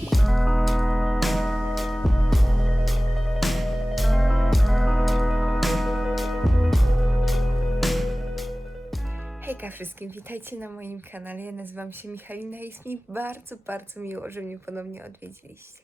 Hejka wszystkim, witajcie na moim kanale. Ja nazywam się Michalina i jest mi bardzo, bardzo miło, że mnie ponownie odwiedziliście.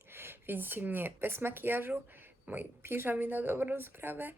Widzicie mnie bez makijażu, mojej piżamie na dobrą sprawę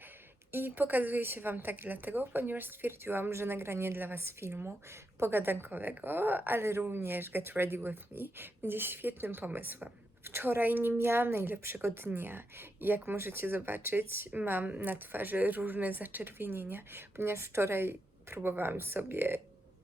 i pokazuję się Wam tak dlatego, ponieważ stwierdziłam, że nagranie dla Was filmu pogadankowego, ale również Get Ready With Me będzie świetnym pomysłem. Wczoraj nie miałam najlepszego dnia. Jak możecie zobaczyć, mam na twarzy różne zaczerwienienia, ponieważ wczoraj próbowałam sobie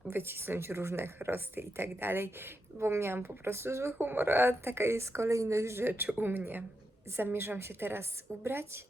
wycisnąć różne chrosty i tak dalej, bo miałam po prostu zły humor, a taka jest kolejność rzeczy u mnie. Zamierzam się teraz ubrać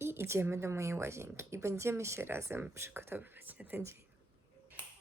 i idziemy do mojej łazienki i będziemy się razem przygotowywać na ten dzień.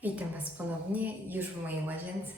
Witam Was ponownie już w mojej łazience.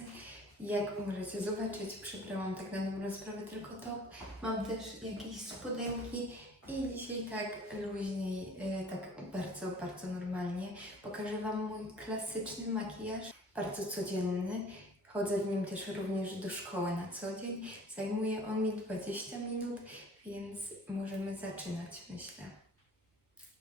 Jak możecie zobaczyć, przybrałam tak na dobrą sprawę tylko top. Mam też jakieś spodenki i dzisiaj tak luźniej, e, tak bardzo, bardzo normalnie pokażę Wam mój klasyczny makijaż, bardzo codzienny. Chodzę w nim też również do szkoły na co dzień. Zajmuje on mi 20 minut, więc możemy zaczynać, myślę.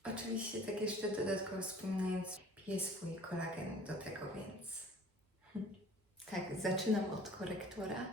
Oczywiście tak jeszcze dodatkowo wspominając, piję swój kolagen do tego, więc tak, zaczynam od korektora.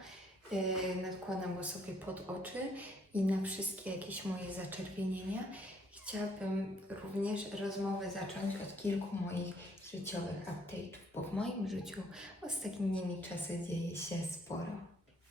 Yy, nakładam go sobie pod oczy i na wszystkie jakieś moje zaczerwienienia. Chciałabym również rozmowę zacząć od kilku moich życiowych update'ów, bo w moim życiu ostatnimi czasy dzieje się sporo.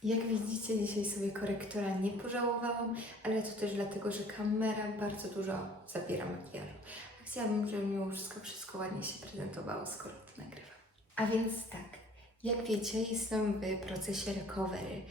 Jak widzicie, dzisiaj sobie korektora nie pożałowałam, ale to też dlatego, że kamera bardzo dużo zabiera makijażu. Chciałabym, żeby mimo wszystko wszystko ładnie się prezentowało, skoro to nagrywam. A więc tak, jak wiecie, jestem w procesie recovery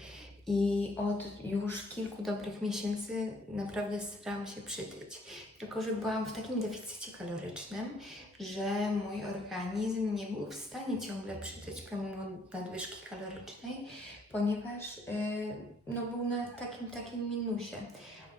i od już kilku dobrych miesięcy naprawdę starałam się przytyć. Tylko, że byłam w takim deficycie kalorycznym, że mój organizm nie był w stanie ciągle przytyć pomimo nadwyżki kalorycznej, ponieważ yy, no, był na takim, takim minusie.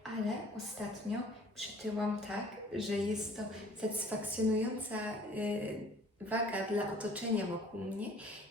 Ale ostatnio przytyłam tak, że jest to satysfakcjonująca yy, waga dla otoczenia wokół mnie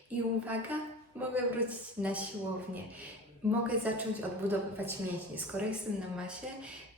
i uwaga, mogę wrócić na siłownię. Mogę zacząć odbudowywać mięśnie. Skoro jestem na masie,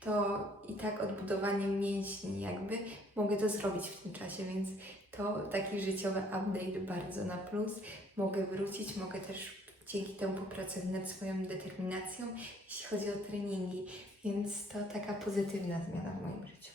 to i tak odbudowanie mięśni jakby mogę to zrobić w tym czasie, więc to taki życiowy update bardzo na plus. Mogę wrócić, mogę też dzięki temu popracować nad swoją determinacją, jeśli chodzi o treningi, więc to taka pozytywna zmiana w moim życiu.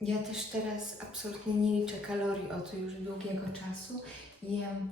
Ja też teraz absolutnie nie liczę kalorii od już długiego czasu. Jem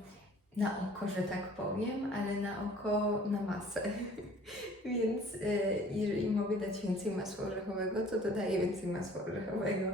na oko, że tak powiem, ale na oko na masę. Więc y, jeżeli mogę dać więcej masła orzechowego, to dodaję więcej masła orzechowego.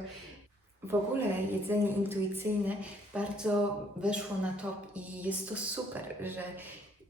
W ogóle jedzenie intuicyjne bardzo weszło na top i jest to super, że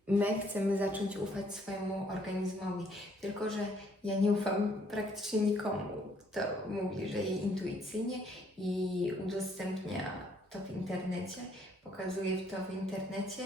my chcemy zacząć ufać swojemu organizmowi. Tylko, że ja nie ufam praktycznie nikomu, kto mówi, że je intuicyjnie i udostępnia to w internecie, pokazuje to w internecie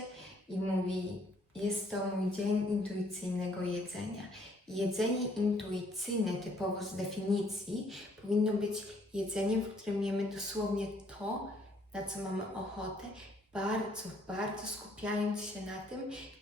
i mówi: Jest to mój dzień intuicyjnego jedzenia. Jedzenie intuicyjne, typowo z definicji, powinno być jedzeniem, w którym jemy dosłownie to, na co mamy ochotę, bardzo, bardzo skupiając się na tym,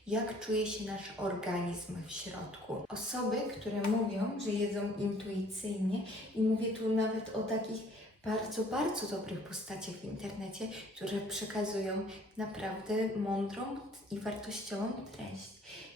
jak czuje się nasz organizm w środku. Osoby, które mówią, że jedzą intuicyjnie, i mówię tu nawet o takich bardzo, bardzo dobrych postaciach w internecie, które przekazują naprawdę mądrą i wartościową treść.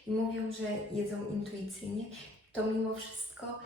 I mówią, że jedzą intuicyjnie, to mimo wszystko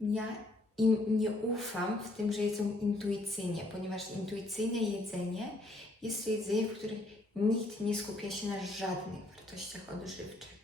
ja im nie ufam w tym, że jedzą intuicyjnie, ponieważ intuicyjne jedzenie jest to jedzenie, w którym nikt nie skupia się na żadnych wartościach odżywczych.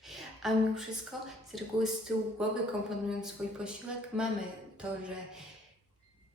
A mimo wszystko, z reguły z tyłu głowy, komponując swój posiłek, mamy to, że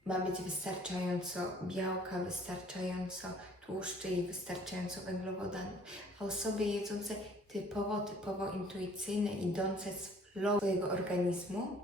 ma być wystarczająco białka, wystarczająco tłuszczy i wystarczająco węglowodanów. A osoby jedzące typowo, typowo intuicyjne, idące z flow swojego organizmu,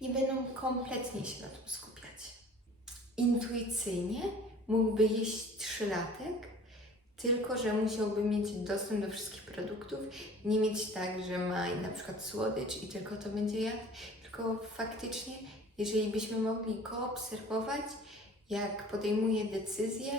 nie będą kompletnie się na tym skupiać. Intuicyjnie mógłby jeść trzylatek, tylko że musiałby mieć dostęp do wszystkich produktów, nie mieć tak, że ma na przykład słodycz i tylko to będzie jadł, tylko faktycznie, jeżeli byśmy mogli go obserwować, jak podejmuje decyzje,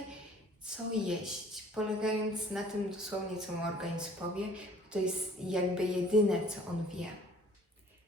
co jeść, polegając na tym dosłownie, co mu organizm powie, to jest jakby jedyne, co on wie.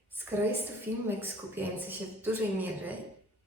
Skoro jest to filmek skupiający się w dużej mierze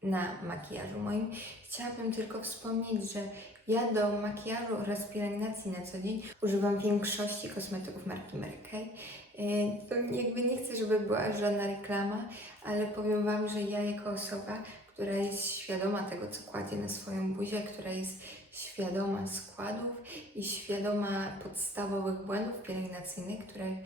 na makijażu moim, chciałabym tylko wspomnieć, że ja do makijażu oraz pielęgnacji na co dzień używam większości kosmetyków marki Mary. Yy, To jakby nie chcę, żeby była żadna reklama, ale powiem Wam, że ja jako osoba, która jest świadoma tego, co kładzie na swoją buzię, która jest świadoma składów i świadoma podstawowych błędów pielęgnacyjnych, które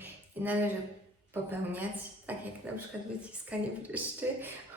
należy popełniać, tak jak na przykład wyciskanie bryszczy,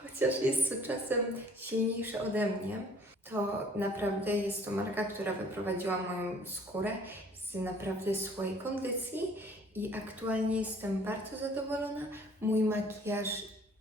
chociaż jest to czasem silniejsze ode mnie, to naprawdę jest to marka, która wyprowadziła moją skórę z naprawdę złej kondycji i aktualnie jestem bardzo zadowolona. Mój makijaż,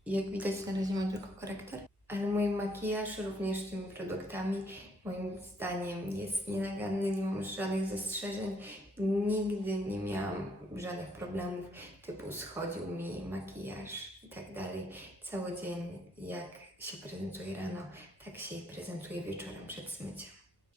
jak widać na razie mam tylko korektor, ale mój makijaż również tymi produktami moim zdaniem jest nienaganny, nie mam żadnych zastrzeżeń. Nigdy nie miałam żadnych problemów, typu schodził mi makijaż i tak dalej. Cały dzień, jak się prezentuje rano, tak się i prezentuje wieczorem przed smyciem.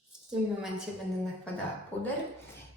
W tym momencie będę nakładała puder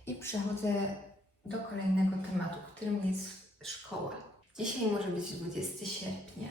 i przechodzę do kolejnego tematu, którym jest szkoła. Dzisiaj może być 20 sierpnia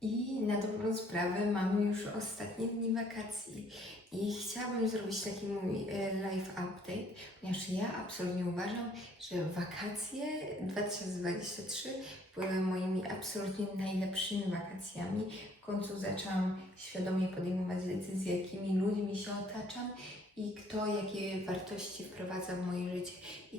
i na dobrą sprawę mamy już ostatnie dni wakacji i chciałabym zrobić taki mój e, live update, ponieważ ja absolutnie uważam, że wakacje 2023 były moimi absolutnie najlepszymi wakacjami. W końcu zaczęłam świadomie podejmować decyzje, jakimi ludźmi się otaczam i kto jakie wartości wprowadza w moje życie. I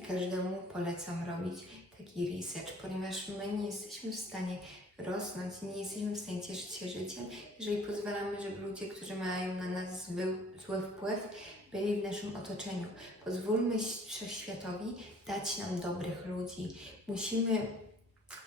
każdemu polecam robić taki research, ponieważ my nie jesteśmy w stanie rosnąć, nie jesteśmy w stanie cieszyć się życiem, jeżeli pozwalamy, żeby ludzie, którzy mają na nas zły, zły wpływ, byli w naszym otoczeniu. Pozwólmy wszechświatowi dać nam dobrych ludzi. Musimy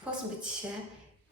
pozbyć się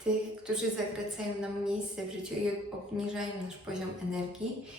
tych, którzy zagracają nam miejsce w życiu i obniżają nasz poziom energii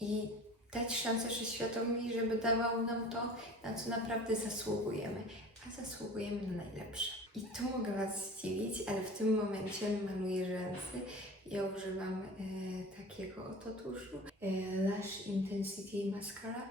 i dać szansę wszechświatowi, żeby dawał nam to, na co naprawdę zasługujemy. Zasługujemy na najlepsze. I tu mogę Was zdziwić, ale w tym momencie maluję rzęsy. Ja używam e, takiego oto tuszu. E, Lash Intensity Mascara.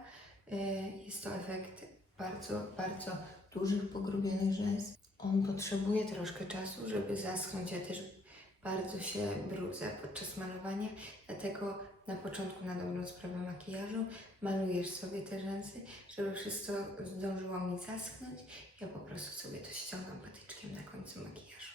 E, jest to efekt bardzo, bardzo dużych, pogrubionych rzęs. On potrzebuje troszkę czasu, żeby zaschnąć. Ja też bardzo się brudzę podczas malowania, dlatego na początku na dobrą sprawę makijażu malujesz sobie te rzęsy, żeby wszystko zdążyło mi zaschnąć. Ja po prostu sobie to ściągam patyczkiem na końcu makijażu.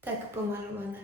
Tak pomalowane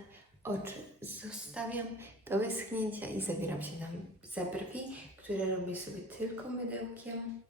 oczy zostawiam do wyschnięcia i zabieram się na, za brwi, które robię sobie tylko mydełkiem.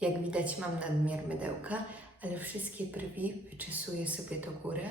Jak widać mam nadmiar mydełka, ale wszystkie brwi wyczesuję sobie do góry,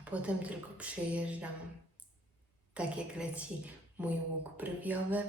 a potem tylko przejeżdżam tak jak leci mój łuk brwiowy,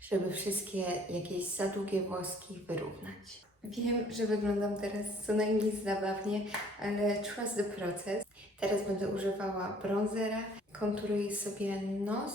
żeby wszystkie jakieś za długie włoski wyrównać. Wiem, że wyglądam teraz co najmniej zabawnie, ale trust the process. Teraz będę używała bronzera, konturuję sobie nos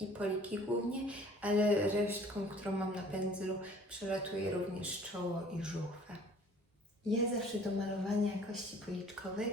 i poliki głównie, ale resztką, którą mam na pędzlu, przelatuję również czoło i żuchwę. Ja zawsze do malowania kości policzkowych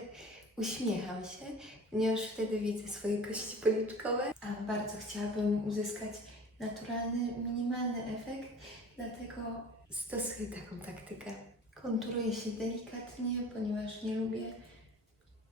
uśmiecham się, ponieważ wtedy widzę swoje kości policzkowe, a bardzo chciałabym uzyskać naturalny, minimalny efekt, dlatego stosuję taką taktykę. Konturuję się delikatnie, ponieważ nie lubię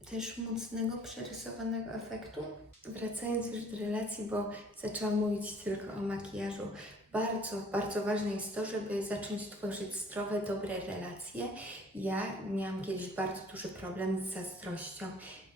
też mocnego, przerysowanego efektu. Wracając już do relacji, bo zaczęłam mówić tylko o makijażu. Bardzo, bardzo ważne jest to, żeby zacząć tworzyć zdrowe, dobre relacje. Ja miałam kiedyś bardzo duży problem z zazdrością.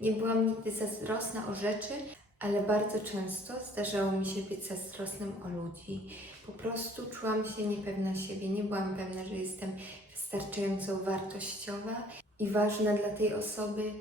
Nie byłam nigdy zazdrosna o rzeczy, ale bardzo często zdarzało mi się być zazdrosnym o ludzi. Po prostu czułam się niepewna siebie, nie byłam pewna, że jestem wystarczająco wartościowa i ważna dla tej osoby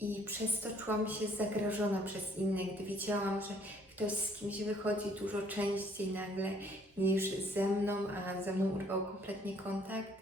i przez to czułam się zagrożona przez innych, gdy widziałam, że ktoś z kimś wychodzi dużo częściej nagle niż ze mną, a ze mną urwał kompletnie kontakt.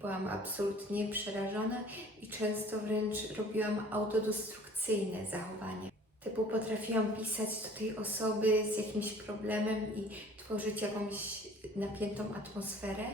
Byłam absolutnie przerażona i często wręcz robiłam autodestrukcyjne zachowania. Typu potrafiłam pisać do tej osoby z jakimś problemem i tworzyć jakąś napiętą atmosferę,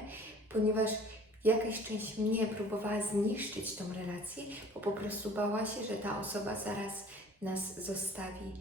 ponieważ jakaś część mnie próbowała zniszczyć tą relację, bo po prostu bała się, że ta osoba zaraz nas zostawi.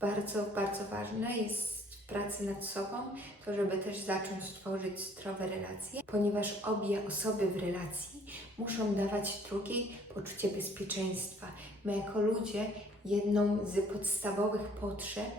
Bardzo, bardzo ważne jest pracy nad sobą to, żeby też zacząć tworzyć zdrowe relacje, ponieważ obie osoby w relacji muszą dawać drugiej poczucie bezpieczeństwa. My jako ludzie jedną z podstawowych potrzeb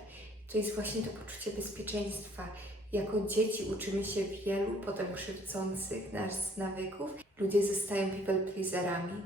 to jest właśnie to poczucie bezpieczeństwa. Jako dzieci uczymy się wielu potem krzywdzących nas nawyków. Ludzie zostają people pleaserami,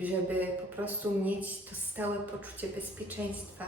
żeby po prostu mieć to stałe poczucie bezpieczeństwa.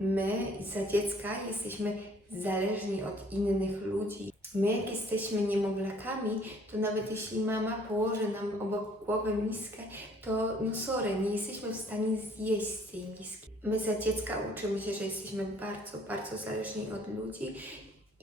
My za dziecka jesteśmy zależni od innych ludzi. My, jak jesteśmy niemowlakami, to nawet jeśli mama położy nam obok głowy miskę, to no sorry, nie jesteśmy w stanie zjeść z tej miski. My za dziecka uczymy się, że jesteśmy bardzo, bardzo zależni od ludzi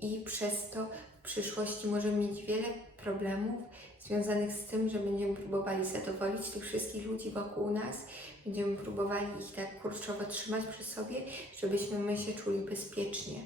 i przez to w przyszłości możemy mieć wiele problemów związanych z tym, że będziemy próbowali zadowolić tych wszystkich ludzi wokół nas, będziemy próbowali ich tak kurczowo trzymać przy sobie, żebyśmy my się czuli bezpiecznie.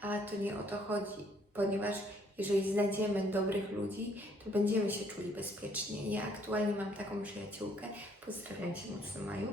A to nie o to chodzi, ponieważ jeżeli znajdziemy dobrych ludzi, to będziemy się czuli bezpiecznie. Ja aktualnie mam taką przyjaciółkę, pozdrawiam Cię mocno Maju,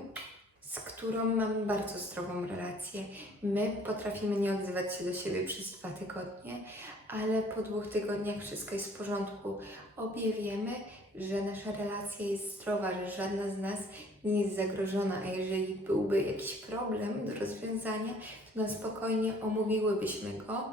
z którą mam bardzo zdrową relację. My potrafimy nie odzywać się do siebie przez dwa tygodnie, ale po dwóch tygodniach wszystko jest w porządku. Obie wiemy, że nasza relacja jest zdrowa, że żadna z nas nie jest zagrożona, a jeżeli byłby jakiś problem do rozwiązania, to na spokojnie omówiłybyśmy go,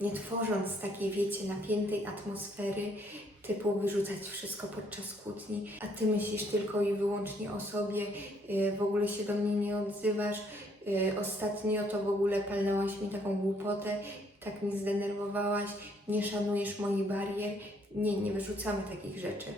nie tworząc takiej, wiecie, napiętej atmosfery, typu wyrzucać wszystko podczas kłótni, a ty myślisz tylko i wyłącznie o sobie, yy, w ogóle się do mnie nie odzywasz. Yy, Ostatnio to w ogóle palnęłaś mi taką głupotę, tak mnie zdenerwowałaś, nie szanujesz moich barier. Nie, nie wyrzucamy takich rzeczy.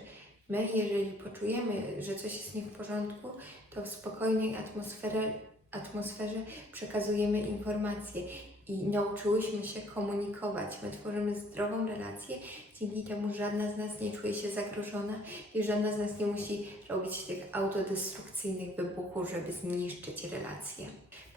My, jeżeli poczujemy, że coś jest nie w porządku, to w spokojnej atmosferze, atmosferze przekazujemy informacje i nauczyłyśmy się komunikować. My tworzymy zdrową relację, dzięki temu żadna z nas nie czuje się zagrożona i żadna z nas nie musi robić tych autodestrukcyjnych wybuchów, żeby zniszczyć relacje.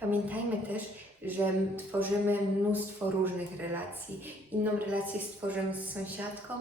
Pamiętajmy też, że tworzymy mnóstwo różnych relacji. Inną relację stworzymy z sąsiadką,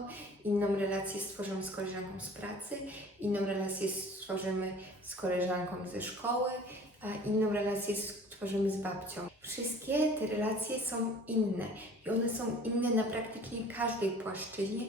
inną relację stworzymy z koleżanką z pracy, inną relację stworzymy z koleżanką ze szkoły, a inną relację stworzymy z babcią. Wszystkie te relacje są inne i one są inne na praktycznie każdej płaszczyźnie,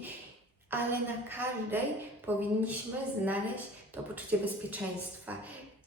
ale na każdej powinniśmy znaleźć to poczucie bezpieczeństwa,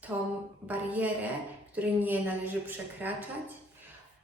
tą barierę, której nie należy przekraczać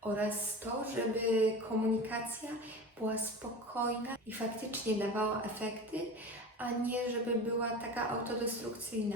oraz to, żeby komunikacja była spokojna i faktycznie dawała efekty, a nie żeby była taka autodestrukcyjna,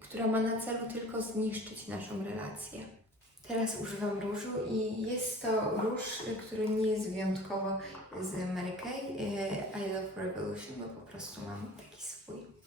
która ma na celu tylko zniszczyć naszą relację. Teraz używam różu i jest to róż, który nie jest wyjątkowo z Mary Kay, e, I Love Revolution, bo po prostu mam taki swój.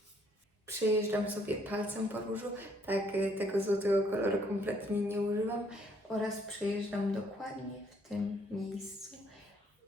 Przejeżdżam sobie palcem po różu, tak e, tego złotego koloru kompletnie nie używam oraz przejeżdżam dokładnie w tym miejscu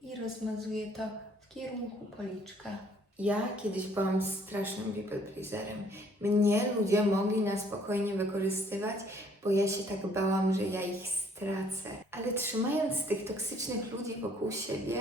i rozmazuję to w kierunku policzka. Ja kiedyś byłam strasznym people pleaserem. Mnie ludzie mogli na spokojnie wykorzystywać, bo ja się tak bałam, że ja ich stracę. Ale trzymając tych toksycznych ludzi wokół siebie,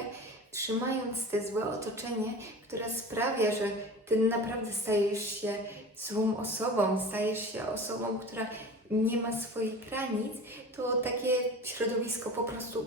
trzymając te złe otoczenie, które sprawia, że ty naprawdę stajesz się złą osobą, stajesz się osobą, która nie ma swoich granic, to takie środowisko po prostu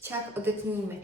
ciak odetnijmy.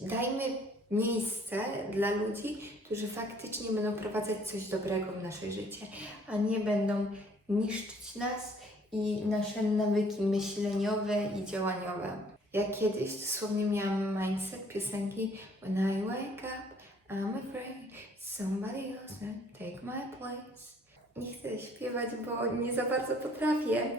Dajmy miejsce dla ludzi, którzy faktycznie będą wprowadzać coś dobrego w nasze życie, a nie będą niszczyć nas i nasze nawyki myśleniowe i działaniowe. Ja kiedyś dosłownie miałam mindset piosenki When I wake up, I'm afraid somebody else will take my place. Nie chcę śpiewać, bo nie za bardzo potrafię,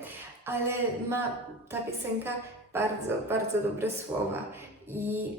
ale ma ta piosenka bardzo, bardzo dobre słowa i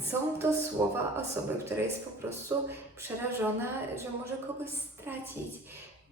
są to słowa osoby, która jest po prostu przerażona, że może kogoś stracić,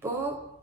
bo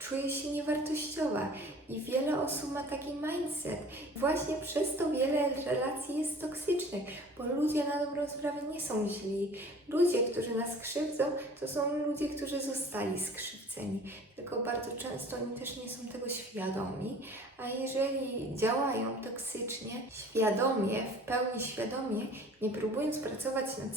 czuje się niewartościowa. I wiele osób ma taki mindset. Właśnie przez to wiele relacji jest toksycznych, bo ludzie na dobrą sprawę nie są źli. Ludzie, którzy nas krzywdzą, to są ludzie, którzy zostali skrzywdzeni. Tylko bardzo często oni też nie są tego świadomi, a jeżeli działają toksycznie, świadomie, w pełni świadomie, nie próbując pracować nad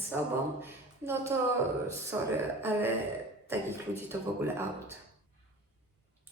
sobą, no to sorry, ale takich ludzi to w ogóle out.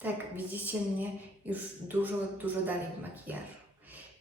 Tak, widzicie mnie już dużo, dużo dalej w makijażu.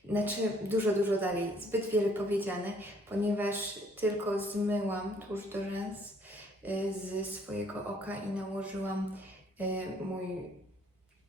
Znaczy, dużo, dużo dalej. Zbyt wiele powiedziane, ponieważ tylko zmyłam tuż do rzęs y, ze swojego oka i nałożyłam y, mój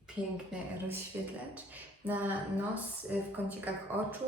piękny rozświetlacz na nos, y, w kącikach oczu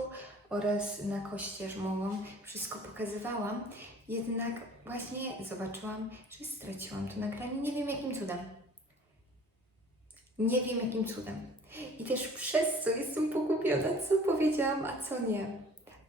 oraz na kość jarzmową. Wszystko pokazywałam, jednak właśnie zobaczyłam, że straciłam to nagranie. Nie wiem jakim cudem. Nie wiem jakim cudem. I też przez co jestem pogubiona, co powiedziałam, a co nie.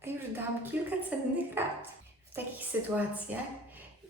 A już dałam kilka cennych rad. W takich sytuacjach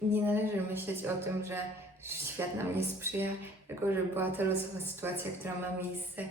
nie należy myśleć o tym, że świat nam nie sprzyja, tylko że była to losowa sytuacja, która ma miejsce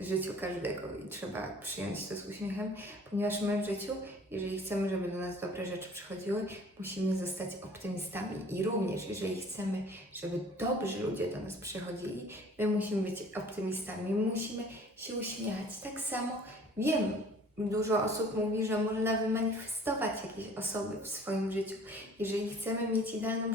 w życiu każdego i trzeba przyjąć to z uśmiechem, ponieważ my w życiu, jeżeli chcemy, żeby do nas dobre rzeczy przychodziły, musimy zostać optymistami. I również, jeżeli chcemy, żeby dobrzy ludzie do nas przychodzili, my musimy być optymistami, musimy się uśmiechać. Tak samo wiem, dużo osób mówi, że można wymanifestować jakieś osoby w swoim życiu. Jeżeli chcemy mieć idealną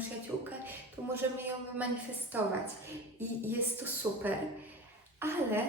przyjaciółkę, to możemy ją wymanifestować i jest to super, ale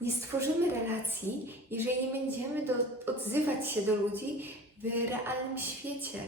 nie stworzymy relacji, jeżeli nie będziemy do, odzywać się do ludzi w realnym świecie.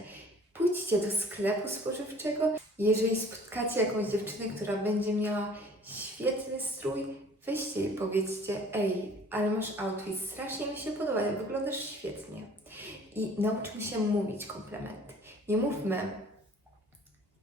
Pójdźcie do sklepu spożywczego. Jeżeli spotkacie jakąś dziewczynę, która będzie miała świetny strój, weźcie i powiedzcie: Ej, ale masz outfit, strasznie mi się podoba, wyglądasz świetnie. I nauczmy się mówić komplementy. Nie mówmy,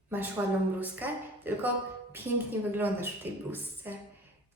masz ładną bluzkę, tylko pięknie wyglądasz w tej bluzce.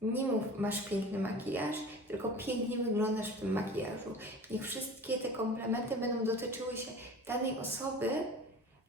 Nie mów, masz piękny makijaż, tylko pięknie wyglądasz w tym makijażu. Niech wszystkie te komplementy będą dotyczyły się danej osoby,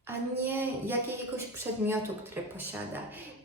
a nie jakiegoś przedmiotu, który posiada.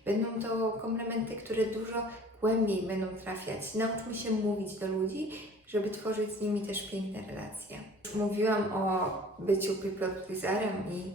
Będą to komplementy, które dużo głębiej będą trafiać. Nauczmy się mówić do ludzi, żeby tworzyć z nimi też piękne relacje. Już mówiłam o byciu people pleaserem i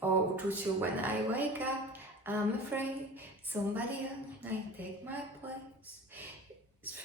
o uczuciu when I wake up, I'm afraid somebody else might take my place.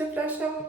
Przepraszam,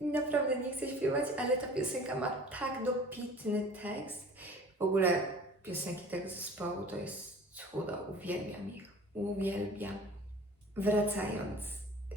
naprawdę nie chcę śpiewać, ale ta piosenka ma tak dopitny tekst. W ogóle piosenki tego zespołu to jest cudo, uwielbiam ich, uwielbiam. Wracając,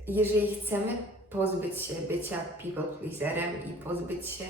jeżeli chcemy pozbyć się bycia people pleaserem i pozbyć się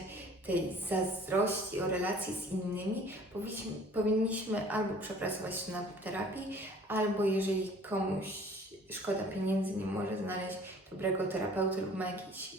tej zazdrości o relacji z innymi, powinniśmy, powinniśmy albo przepracować to na terapii, albo jeżeli komuś szkoda pieniędzy, nie może znaleźć dobrego terapeuty lub ma jakiś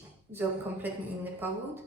kompletnie inny powód,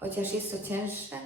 chociaż jest to cięższe,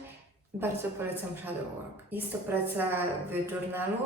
bardzo polecam Shadow Work. Jest to praca w journalu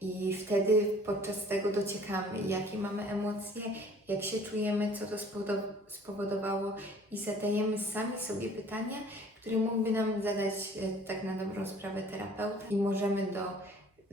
i wtedy podczas tego dociekamy, jakie mamy emocje, jak się czujemy, co to spowodo- spowodowało i zadajemy sami sobie pytania, które mógłby nam zadać e, tak na dobrą sprawę terapeuta i możemy do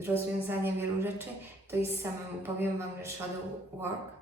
rozwiązania wielu rzeczy to jest samemu. Powiem Wam, że Shadow Work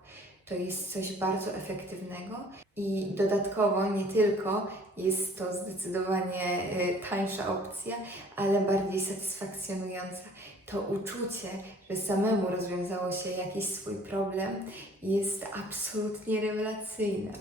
to jest coś bardzo efektywnego i dodatkowo nie tylko jest to zdecydowanie e, tańsza opcja, ale bardziej satysfakcjonująca. To uczucie, że samemu rozwiązało się jakiś swój problem jest absolutnie rewelacyjne.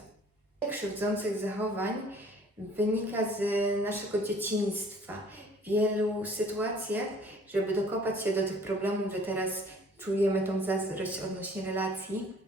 Krzywdzących zachowań wynika z naszego dzieciństwa. W wielu sytuacjach, żeby dokopać się do tych problemów, że teraz czujemy tą zazdrość odnośnie relacji,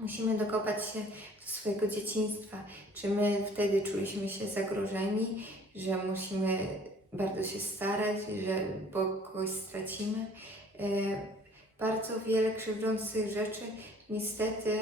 musimy dokopać się do swojego dzieciństwa. Czy my wtedy czuliśmy się zagrożeni, że musimy bardzo się starać, że bo kogoś stracimy? E, Bardzo wiele krzywdzących rzeczy niestety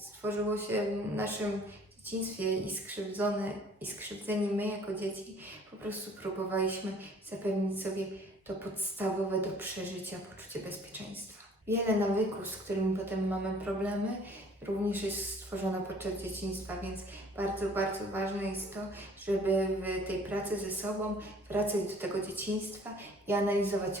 stworzyło się w naszym dzieciństwie i skrzywdzone i skrzywdzeni my jako dzieci po prostu próbowaliśmy zapewnić sobie to podstawowe do przeżycia poczucie bezpieczeństwa. Wiele nawyków, z którymi potem mamy problemy, również jest stworzone podczas dzieciństwa, więc bardzo, bardzo ważne jest to, żeby w tej pracy ze sobą wracać do tego dzieciństwa i analizować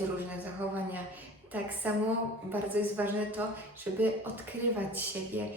różne zachowania. Tak samo bardzo jest ważne to, żeby odkrywać siebie,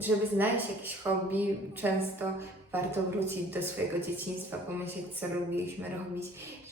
żeby znaleźć jakieś hobby. Często warto wrócić do swojego dzieciństwa, pomyśleć, co lubiliśmy robić,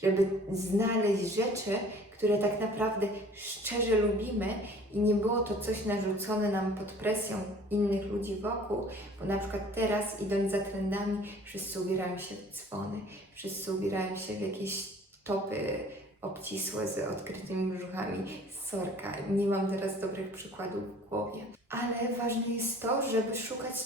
żeby znaleźć rzeczy, które tak naprawdę szczerze lubimy i nie było to coś narzucone nam pod presją innych ludzi wokół, bo na przykład teraz idąc za trendami, wszyscy ubierają się w dzwony, wszyscy ubierają się w jakieś topy obcisłe z odkrytymi brzuchami. Sorka, nie mam teraz dobrych przykładów w głowie. Ale ważne jest to, żeby szukać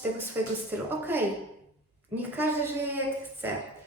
tego swojego stylu. Okej, niech każdy żyje jak chce.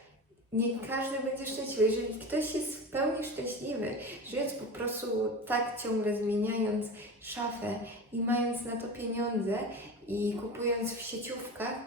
Nie każdy będzie szczęśliwy. Jeżeli ktoś jest w pełni szczęśliwy, żyjąc po prostu tak ciągle zmieniając szafę i mając na to pieniądze i kupując w sieciówkach,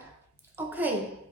okej.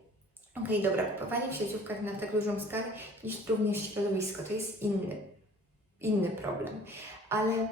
Okej, dobra, kupowanie w sieciówkach na tak dużą skalę niszczy również środowisko. To jest inny, inny problem. Ale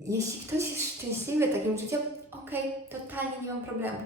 jeśli ktoś jest szczęśliwy takim życiem, okej, totalnie nie mam problemu.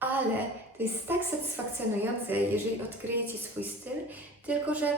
Ale to jest tak satysfakcjonujące, jeżeli odkryjecie swój styl, tylko że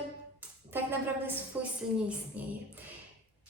tak naprawdę swój styl nie istnieje.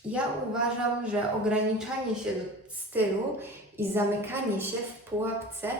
Ja uważam, że ograniczanie się do stylu i zamykanie się w pułapce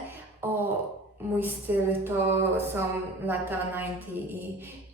o mój styl to są lata 90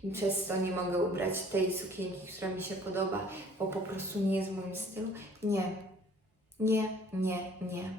i przez to nie mogę ubrać tej sukienki, która mi się podoba, bo po prostu nie jest w moim stylu. Nie, nie, nie, nie.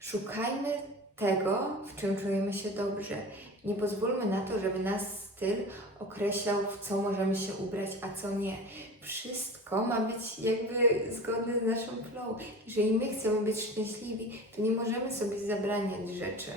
Szukajmy tego, w czym czujemy się dobrze. Nie pozwólmy na to, żeby nas styl określał, w co możemy się ubrać, a co nie. Wszystko ma być jakby zgodne z naszą flow. Jeżeli my chcemy być szczęśliwi, to nie możemy sobie zabraniać rzeczy,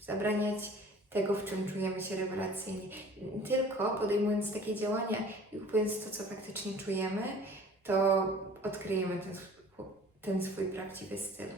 zabraniać tego, w czym czujemy się rewelacyjnie. Tylko podejmując takie działania i kupując to, co faktycznie czujemy, to odkryjemy ten, ten swój prawdziwy styl.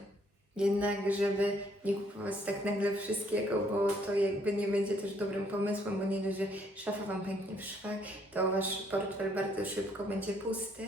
Jednak, żeby nie kupować tak nagle wszystkiego, bo to jakby nie będzie też dobrym pomysłem, bo nie dość, że szafa Wam pęknie w szwach, to Wasz portfel bardzo szybko będzie pusty,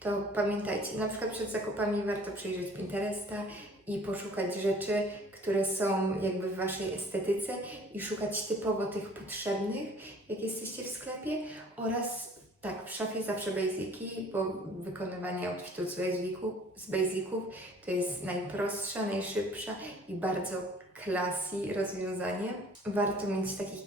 to pamiętajcie, na przykład przed zakupami warto przyjrzeć Pinteresta i poszukać rzeczy, które są jakby w Waszej estetyce i szukać typowo tych potrzebnych, jak jesteście w sklepie oraz tak, w szafie zawsze basiki, bo wykonywanie outfitu z basików, z basiców to jest najprostsza, najszybsza i bardzo classy rozwiązanie. Warto mieć takich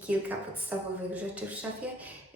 kilka podstawowych rzeczy w szafie,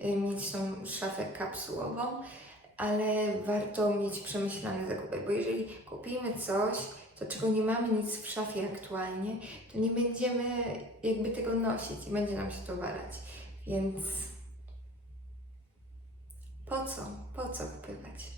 y, mieć tą szafę kapsułową, ale warto mieć przemyślane zakupy, bo jeżeli kupimy coś, to czego nie mamy nic w szafie aktualnie, to nie będziemy jakby tego nosić i będzie nam się to walać. Więc po co? Po co kupywać?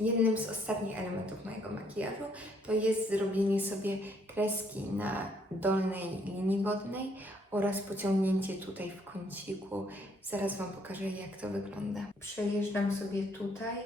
Jednym z ostatnich elementów mojego makijażu to jest zrobienie sobie kreski na dolnej linii wodnej oraz pociągnięcie tutaj w kąciku. Zaraz Wam pokażę, jak to wygląda. Przejeżdżam sobie tutaj,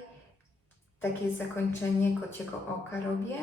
takie zakończenie kociego oka robię,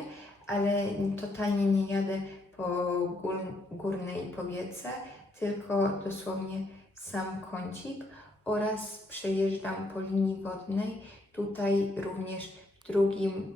ale totalnie nie jadę po gór, górnej powiece, tylko dosłownie sam kącik oraz przejeżdżam po linii wodnej, tutaj również drugim,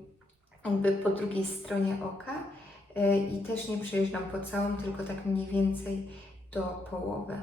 jakby po drugiej stronie oka e, i też nie przejeżdżam po całym, tylko tak mniej więcej do połowy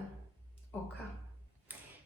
oka.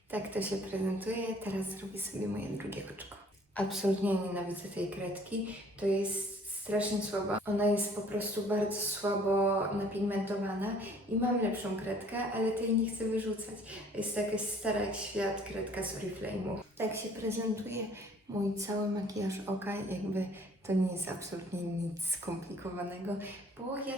Tak to się prezentuje. Teraz zrobię sobie moje drugie oczko. Absolutnie nienawidzę tej kredki. To jest strasznie słaba. Ona jest po prostu bardzo słabo napigmentowana i mam lepszą kredkę, ale tej nie chcę wyrzucać. Jest to jakaś stara jak świat kredka z Oriflame'u. Tak się prezentuje mój cały makijaż oka, jakby to nie jest absolutnie nic skomplikowanego, bo ja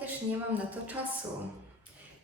też nie mam na to czasu.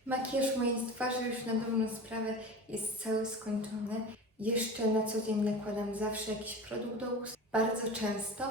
Makijaż mojej twarzy już na dobrą sprawę jest cały skończony. Jeszcze na co dzień nakładam zawsze jakiś produkt do ust. Bardzo często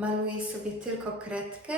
maluję sobie tylko kredkę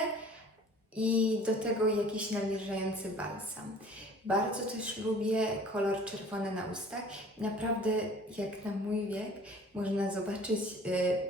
i do tego jakiś nawilżający balsam. Bardzo też lubię kolor czerwony na ustach. Naprawdę, jak na mój wiek, można zobaczyć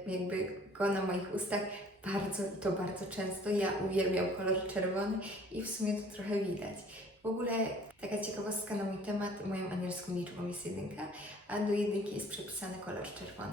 y, jakby go na moich ustach bardzo to bardzo często. Ja uwielbiam kolor czerwony i w sumie to trochę widać. W ogóle taka ciekawostka na mój temat, moją anielską liczbą jest jedynka, a do jedynki jest przypisany kolor czerwony.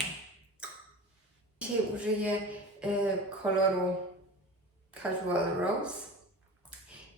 Dzisiaj użyję koloru Casual Rose.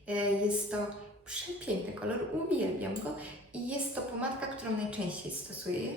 Y, jest to przepiękny kolor, uwielbiam go i jest to pomadka, którą najczęściej stosuję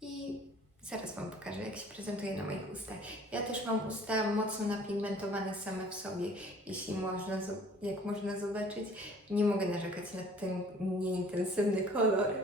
i zaraz Wam pokażę, jak się prezentuje na moich ustach. Ja też mam usta mocno napigmentowane same w sobie, jeśli można, jak można zobaczyć. Nie mogę narzekać na ten nieintensywny kolor,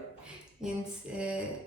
więc y,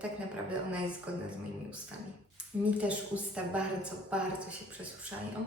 tak naprawdę ona jest zgodna z moimi ustami. Mi też usta bardzo, bardzo się przesuszają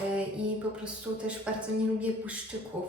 y, i po prostu też bardzo nie lubię błyszczyków.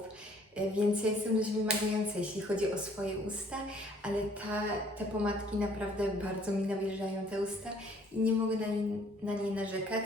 Y, Więc ja jestem dość wymagająca, jeśli chodzi o swoje usta, ale ta, te pomadki naprawdę bardzo mi nawilżają te usta i nie mogę na nie, na nie narzekać.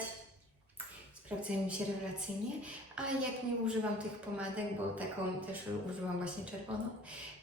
Sprawdzają mi się rewelacyjnie, a jak nie używam tych pomadek, bo taką też używam właśnie czerwoną,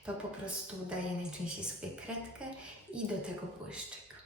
to po prostu daję najczęściej sobie kredkę i do tego błyszczyk.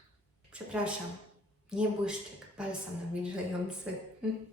Przepraszam, nie błyszczyk, balsam nawilżający. Hm.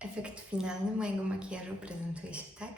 Efekt finalny mojego makijażu prezentuje się tak.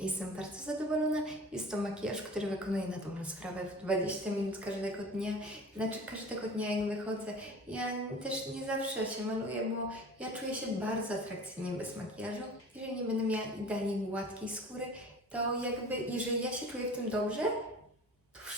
Jestem bardzo zadowolona. Jest to makijaż, który wykonuję na dobrą sprawę w 20 minut każdego dnia. Znaczy każdego dnia jak wychodzę. Ja też nie zawsze się maluję, bo ja czuję się bardzo atrakcyjnie bez makijażu. Jeżeli nie będę miała idealnie gładkiej skóry, to jakby, jeżeli ja się czuję w tym dobrze,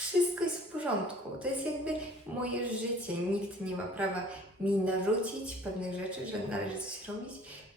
wszystko jest w porządku. To jest jakby moje życie. Nikt nie ma prawa mi narzucić pewnych rzeczy, że należy coś robić,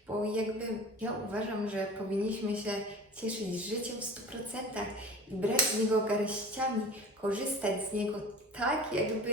bo jakby ja uważam, że powinniśmy się cieszyć życiem w 100% i brać z niego garściami, korzystać z niego tak, jakby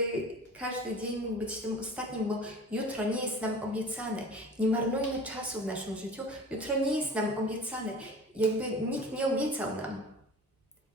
każdy dzień mógł być tym ostatnim, bo jutro nie jest nam obiecane. Nie marnujmy czasu w naszym życiu, jutro nie jest nam obiecane. Jakby nikt nie obiecał nam.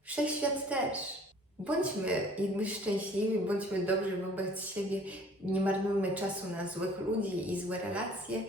Wszechświat też. Bądźmy jakby szczęśliwi, bądźmy dobrzy wobec siebie, nie marnujmy czasu na złych ludzi i złe relacje,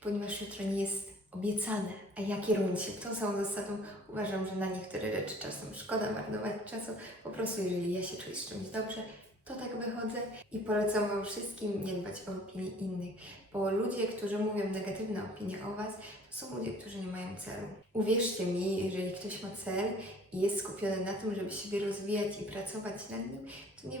ponieważ jutro nie jest obiecane. A ja kierując się tą samą zasadą, uważam, że na niektóre rzeczy czasem szkoda marnować czasu. Po prostu, jeżeli ja się czuję z czymś dobrze, to tak wychodzę i polecam Wam wszystkim nie dbać o opinie innych, bo ludzie, którzy mówią negatywne opinie o Was, to są ludzie, którzy nie mają celu. Uwierzcie mi, jeżeli ktoś ma cel i jest skupiony na tym, żeby siebie rozwijać i pracować nad nim, to nie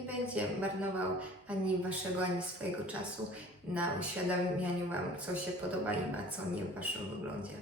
będzie marnował ani Waszego, ani swojego czasu na uświadamianiu Wam, co się podoba im, a co nie w Waszym wyglądzie.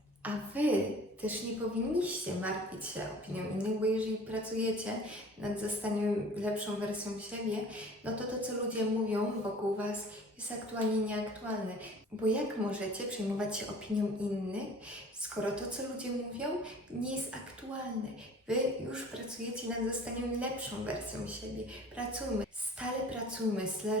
A Wy też nie powinniście martwić się opinią innych, bo jeżeli pracujecie nad zostaniem lepszą wersją siebie, no to to, co ludzie mówią wokół Was, jest aktualnie nieaktualne. Bo jak możecie przejmować się opinią innych, skoro to, co ludzie mówią, nie jest aktualne? Wy już pracujecie nad zostaniem lepszą wersją siebie. Pracujmy, stale pracujmy, stale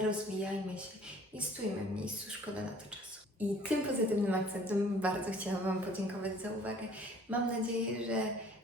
rozwijajmy się. Nie stójmy w miejscu, szkoda na to czasu. I tym pozytywnym akcentem bardzo chciałam Wam podziękować za uwagę. Mam nadzieję, że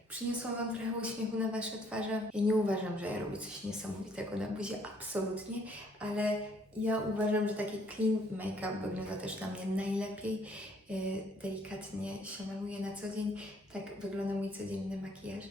przyniosłam Wam trochę uśmiechu na Wasze twarze. Ja nie uważam, że ja robię coś niesamowitego na buzie, absolutnie, ale ja uważam, że taki clean make-up wygląda też na mnie najlepiej. Yy, Delikatnie się maluję na co dzień, tak wygląda mój codzienny makijaż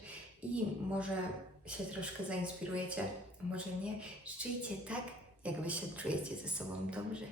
i może się troszkę zainspirujecie, może nie. Żyjcie tak, jak Wy się czujecie ze sobą dobrze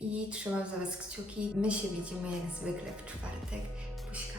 i trzymam za Was kciuki. My się widzimy jak zwykle w czwartek. Buźka.